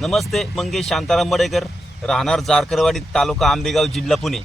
नमस्ते मंगेश शांताराम मडेकर. राहणार जारकरवाडी तालुका आंबेगाव जिल्हा पुणे.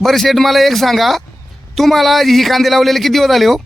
बरं शेठ मला एक सांगा. तुम्हाला ही कांदे लावलेले किती दिवस आले हो?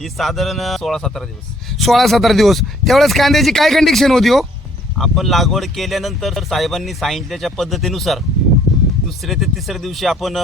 ही साधारण सोळा सतरा दिवस. सोळा सतरा दिवस. त्यावेळेस कांद्याची काय कंडिशन होती हो? आपण लागवड केल्यानंतर साहेबांनी सांगितल्याच्या पद्धतीनुसार दुसऱ्या ते तिसऱ्या दिवशी आपण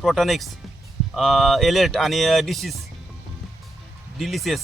प्रोटॉनिक्स एलेट आणि डिसीस डिलिसियस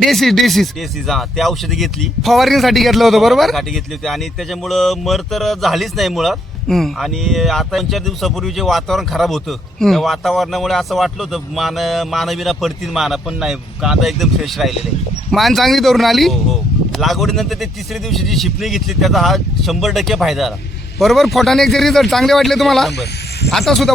डेसिस डेसिस डिसीज हा. ते औषधं घेतली. फवारणीसाठी घेतलं होतं बरोबर? काठी घेतली होती. आणि त्याच्यामुळं मर तर झालीच नाही मुळात. हम्म. आणि आता दोन चार दिवसापूर्वी जे वातावरण खराब होतं त्या वातावरणामुळे असं वाटलं होतं मान मानवीना पडतील माना पण नाही. कांदा एकदम फ्रेश राहिलेला आहे. मान चांगली धरून आली? हो हो. लागवडीनंतर ते तिसऱ्या दिवशी जी शिपणी घेतली त्याचा हा शंभर टक्के फायदा झाला. बरोबर फोटानेचे रिझल्ट चांगले वाटले तुम्हाला शंभर. आता सुद्धा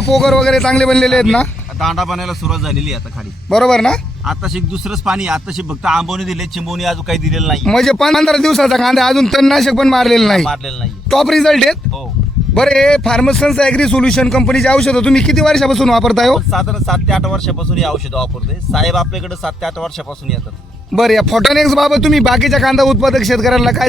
पोगर वगैरे चांगले बनलेले आहेत ना? दांडा पाण्याला सुरुवात झालेली आहे आता खाली. बरोबर ना? आताशी दुसरंच पाणी आताशी फक्त आंबवणी दिले चिंबवणी अजून काही दिलेलं नाही. म्हणजे पंधरा दिवसाचा कांदा अजून तणनाशक पण मारलेलं नाही. मारलेलं नाही. टॉप रिझल्ट आहेत? हो. बरं हे फार्मसन्स ॲग्री सोल्युशन कंपनीचे औषधं तुम्ही किती वर्षापासून वापरताय हो? साधारण सात ते आठ वर्षापासून ही औषधं वापरतोय. साहेब आपल्याकडे सात ते आठ वर्षापासून येतात. बरं या फोटोनेक्स बाबत तुम्ही बाकीच्या कांदा उत्पादक शेतकऱ्यांना काय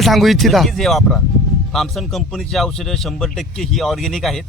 सांगू इच्छिता? नक्कीच हे वापरा. थॉम्सन कंपनीची औषधं शंभर टक्के ही ऑर्गॅनिक आहेत.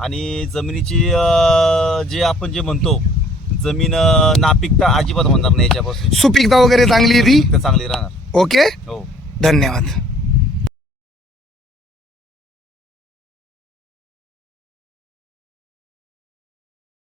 आणि जमिनीची जे आपण जे म्हणतो जमीन नापिकता अजिबात होणार नाही याच्यापासून. सुपीकता वगैरे चांगली आहे ती? चांगली राहणार. ओके? हो. धन्यवाद.